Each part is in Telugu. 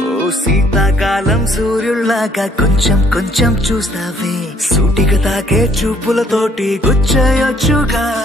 ఓ శీతాకాలం సూర్యుల్లాగా కొంచెం కొంచెం చూస్తావే. సూటిగా తాకే చూపులతోటి గుచ్చయొచ్చుగా.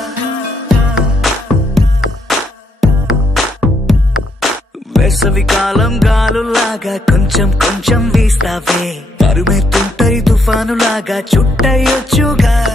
వేసవి కాలం గాలులాగా కొంచెం కొంచెం వీస్తావే. తరుమెత్తుంటరి తుఫానులాగా చుట్టయొచ్చుగా.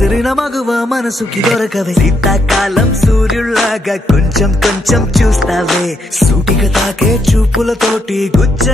విసిరిన మగువ మనసుకి దొరకవే. శీతాకాలం సూర్యుల్లాగా కొంచెం కొంచెం చూస్తావే. సూటిగా తాకే చూపులతోటి గుజ్జ